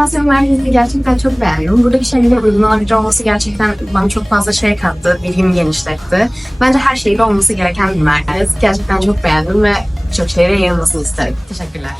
merkezini gerçekten çok beğendim. Buradaki şeylerin uygulanabilir olması gerçekten bana çok fazla şey kattı, bilgimi genişletti. Bence her şeyde olması gereken bir merkez. Gerçekten çok beğendim ve çok şehre yayılmasını isterim. Teşekkürler.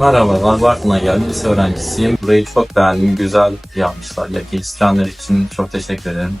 Merhabalar, Bartın'a geldim. Lise öğrencisiyim. Burayı çok beğendim. Güzel yapmışlar. Yakı isteyenler için çok teşekkür ederim.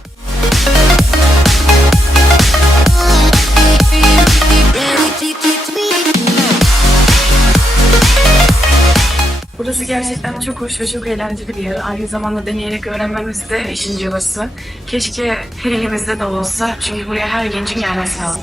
Burası gerçekten çok hoş ve çok eğlenceli bir yer. Aynı zamanda deneyerek öğrenmemiz de işin cıvısı. Keşke her ilimizde de olsa. Çünkü buraya her gencin gelmesi lazım.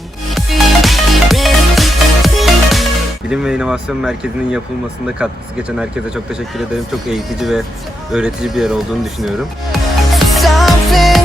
Bilim ve İnovasyon Merkezi'nin yapılmasında katkısı geçen herkese çok teşekkür ederim. Çok eğitici ve öğretici bir yer olduğunu düşünüyorum. Something